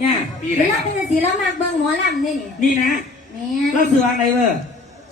เนี่ย ปีไหนเวคลารับเป็นสีแล้วมากเบิ่งหมอลำนี่นี่นี่นะแม่เราซื้ออะไรเวอร์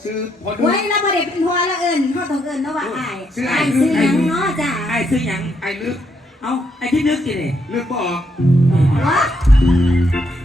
ชื่อพอดู ไว้แล้วบ่ได้เป็นพ่อละเอิญเขาต้องเอิญเนาะว่าอ้ายชื่ออ้าอ้ายยซื้อหยังเนาะจ้าไอ้ซื้อหยัง ไอ้ลึกเอาไอ้ที่นึกสิเนี่ยลึกบออกวะ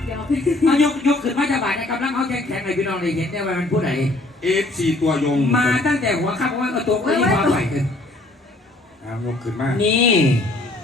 เดี๋ยวเอายกยกขึ้นมาจากบาทในกำลังเขาแข็งแข็งไอ้พี่น้องเลยเห็นได้ว่ามันผู้ใดเอฟซีตัวยงมาตั้งแต่หัวค่ำเพราะว่าเอาตัวก็ยิ่งความไหวขึ้นอ่ายกขึ้นมานี่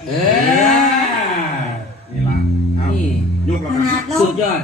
เออนี่ละเอานี่ ยกแล้วขกันนาดเราสุดยอด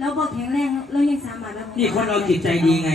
เราบ่แข็งแรงเรายังสามารถรับนี่คนเราจิตใจดีไง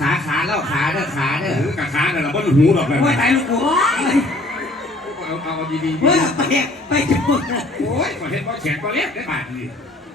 ขาขาเล่าขาเด้อขาเด้อหรือกระขาเนี่ยเราก็หูดอกเลยโอ้ยตายลูกกูเอาเอาเอาดีๆเฮ้ยไปไปจุดนะโอ้ยขอเห็นว่าแขนก็เล็กได้บาทนี่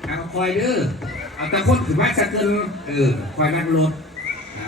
เอาคอยเด้อเอาแต่คนถือว่าจะเกินเออคอยนั่งรถเอา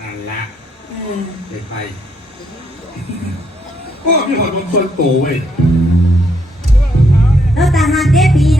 อันละเออเด็กไปก็มีหอดบางคนโตเว้ยแล้วตาหันเด้ปี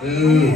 เอาเออ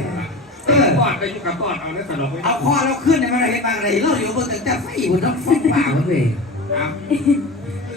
เออปอดไปอยู่กับปอดเอาแล้วสนุกไปเอาคอเราขึ้นในมันอะไรบางอะไรเราอยู่บนแต่แต่ไฟบนต้องฟ้องเปล่าเลยเอา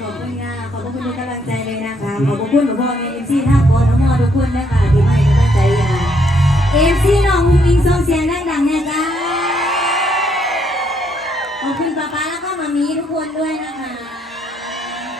ขอบคุณค่ะขอบคุณทุกกำลังใจเลยนะคะขอบคุณหลวงพ่อเอ็มซีท่าปอนมอทุกคนนะคะที่ให้กำลังใจค่ะเอ็มซีน้องมิงส่งเสียงดังๆเนี่ยค่ะขอบคุณป้าป้าแล้วก็มามีทุกคนด้วยนะคะ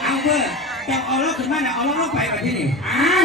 เอาเบอร์จะเอาเราขึ้นมาเนี่ยเอาเราลงไปแบบที่นี่อ้าว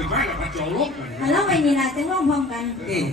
ถึงแม้เราจะลบมาแล้วไปนี่ล่ะจะร่วมพร้อมกันเอ๊ะ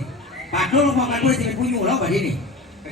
ปาดโน้ลงพอกันเพื่อจะเป็นผู้อยู่แล้วแบบที่นี่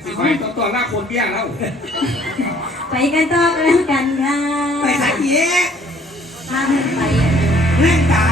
สิไปตัวตัวหน้าคนเบี้ยแล้วไปกันต่อกันแล้วกันค่ะไปสายเย้พาเพื่อนไปแรงตายแรงตา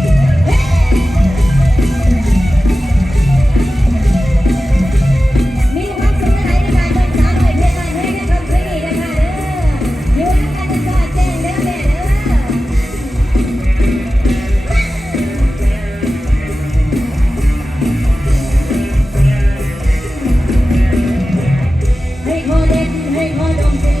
Hey, hey, hey, hey,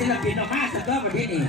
ศิลปินออกมาสักตัวประเทศนี้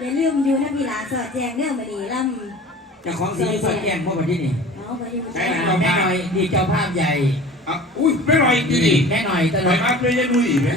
อย่าลืมอยู่นะพี่หลานสอดแจงเรื่องมาดีล่เจ้าของสีสอดแจ้งเพราะประเทศนี้ำเอาไปอยู่ใช่ใช่ไหมไหม แม่หน่อยดีเจ้าภาพใหญ่อะอุ้ยไม่ลอยจริงแม่หน่อยตๆลลออดยมากเลยยังลุยไหม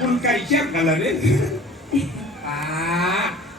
มันใกล้เชี่ยงกันเลยเนี่ยป้า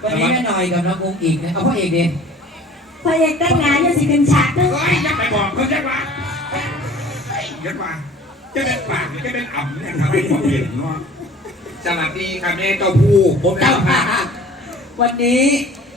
วันนี้แม่หน่อยกับน้องอุ้งอิงนะเอาพ่อเอกเด่นพอเอกแต่งงานยังสิเป็นฉากเด้อเฮ้ยจะไปบอกเขาจะว่าจะว่าจะเป็นปากหรือจะเป็นอ่ำเนี่ยครับให้ผมเห็นว่า สวัสดีครับแม่เจ้าผู้ ผมเจ้าเจ้าภาภาพพวันนี้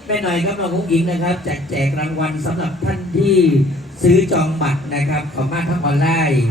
แม่หน่อยกับน้องอุ้งอิงนะครับแจกแจกรางวัลสำหรับท่านที่ซื้อจองบัตรนะครับของมาทั้งออนไลน์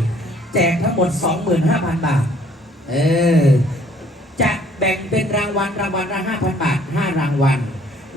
แจกทั้งหมด 25,000 บาท เออ จะแบ่งเป็นรางวัลรางวัลละ5,000 บาท 5 รางวัล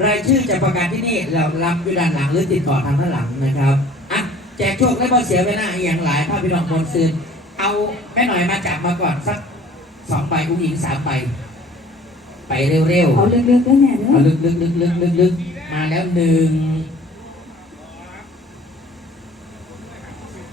รายชื่อจะประกาศที่นี่เรารับอยู่ด้านหลังหรือติดต่อทางด้านหลังนะครับอะแจกโชคและพอเสียเวลาอย่างหลายภาพพี่น้องบนซื้อเอาแม่หน่อยมาจับมาก่อนสัก สองใบอุ้งอิงสามใบ ไปเร็วๆเอาลึกๆด้วยเนี่ยเด้เอาอลึกลึกลึกลึกลึกลึกมาแล้วหนึ่ง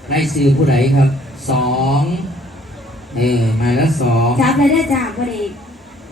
ไล่ซื้อผู้ใดครับสองเออมาแล้วสองจับเลยได้อจ้าพอดี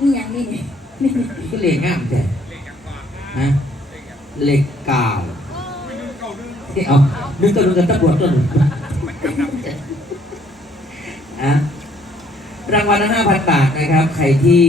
นี่อย่างนี้นี่ก็เหล็กง่ามแต่ฮะเหล็กเก่าเอาดึงตัวดึงกันตำรวจตัวหนึ่งอะ รางวัลละห้าพันบาทนะครับ ใครที่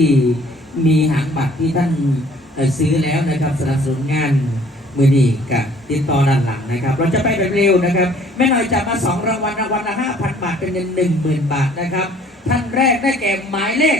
มีหางบัตรที่ท่านซื้อแล้วนะครับสนับสนุนงานมือนีกับติดต่อด้านหลังนะครับ เราจะไปแบบเร็วนะครับแม่น่อยจับมาสองรางวัลรางวัลละห้าพันบาทเป็นเงินหนึ่งหมื่นบาทนะครับ ท่านแรกได้แก่หมายเลข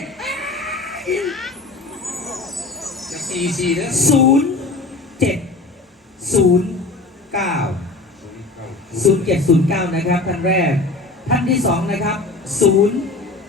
สี่สี่เด้อศูนย์เจ็ดศูนย์เก้าศูนย์เจ็ดศูนย์เก้านะครับ ท่านแรก ท่านที่สองนะครับศูนย์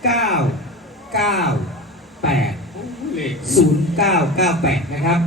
เก้าเก้าแปดเลขศูนย์เก้าเก้าแปดนะครับ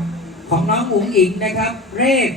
ของน้องอุ๋งอิงนะครับ เลข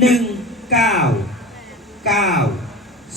หนึ่งเก้าเก้า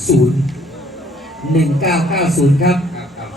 ศูนย์หนึ่งเก้าเก้าศูนย์ครับครับครับ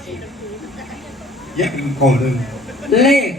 แยกเป็นก่อนหนึ่งเลข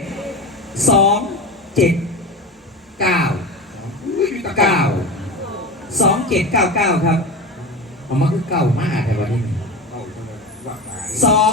สองเจ็ดเก้าอุ้ยมีตะกร้าเก้าสองเจ็ดเก้าเก้าครับผมมันคือเก้ามากแต่วันนี้ สอง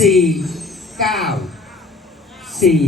สี่เก้าสี่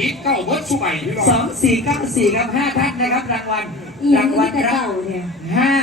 อีกเก้าเบิร์ดสุใบพี่น้องสองสี่เก้าสี่ครับห้าท่านนะครับ รางวัลอีหยัรางงนี้วัลแต่รับเก่าเนี่ยห้า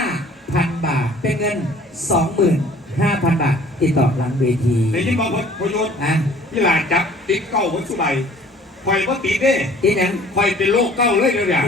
พันบาท เป็นเงินสองหมื่นห้าพันบาท ติดต่อหลังเวทีในที่บอกพยศอะพี่หลานจับติ๊กเก้าเบิร์ดสุใบคอยว่าติดเด้ที่นั้นคอยเป็นโรคเก้าเลยเดี๋ยวเนี่ย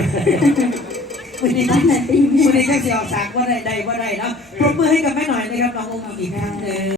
วันนี้ตั้งแต่ปีนี้วันนี้ก็เสียวสากว่าได้ได้ว่าได้แล้วปรบมือให้กับแม่หน่อยนะครับน้ององค์อีกครั้งหนึ่ง